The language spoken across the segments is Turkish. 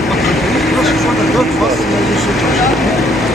yapmak zorundayız. Burası şu anda dört faz sinyal girişine çalışıyor.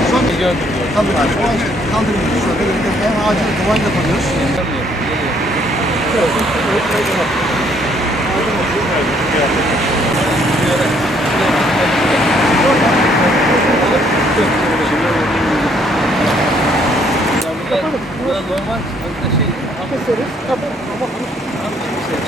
Şu an kaldırmıyor. Şu an kaldırmıyor. Şu anda en acil duvar yapamıyoruz. Kapatalım. Normal şey. Keseriz. Kapatalım. Ama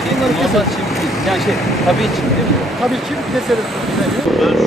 çim değil. Yani şey tabii çim değil mi? tabii ki keseriz. Güzel.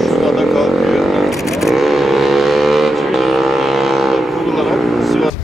Şurada kalkıyor.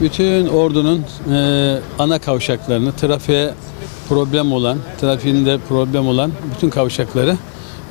Bütün ordunun e, ana kavşaklarını, trafiğe problem olan, trafiğinde problem olan bütün kavşakları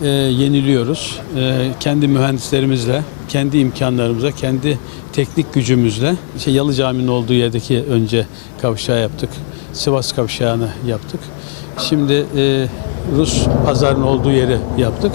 e, yeniliyoruz. E, kendi mühendislerimizle, kendi imkanlarımızla, kendi teknik gücümüzle. İşte Yalı Camii'nin olduğu yerdeki önce kavşağı yaptık. Sivas kavşağını yaptık. Şimdi e, Rus pazarının olduğu yeri yaptık.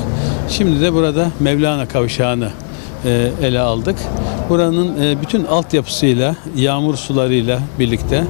Şimdi de burada Mevlana kavşağını e, ele aldık. Buranın e, bütün altyapısıyla, yağmur sularıyla birlikte,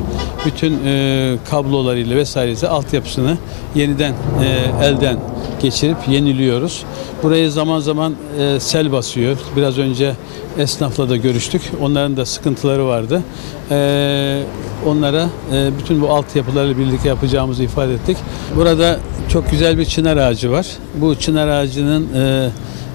bütün e, kablolarıyla vesairesi altyapısını yeniden e, elden geçirip yeniliyoruz. Burayı zaman zaman e, sel basıyor. Biraz önce esnafla da görüştük. Onların da sıkıntıları vardı. E, onlara e, bütün bu altyapılarla birlikte yapacağımızı ifade ettik. Burada çok güzel bir çınar ağacı var. Bu çınar ağacının e,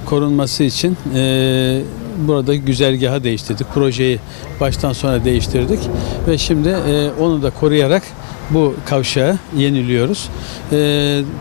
korunması için e, burada güzergahı değiştirdik. Projeyi baştan sona değiştirdik ve şimdi e, onu da koruyarak bu kavşağı yeniliyoruz. E,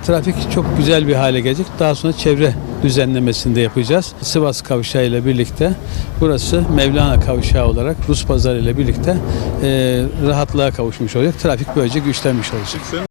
trafik çok güzel bir hale gelecek. Daha sonra çevre düzenlemesini de yapacağız. Sivas kavşağı ile birlikte burası Mevlana kavşağı olarak Rus pazarı ile birlikte e, rahatlığa kavuşmuş olacak. Trafik böylece güçlenmiş olacak.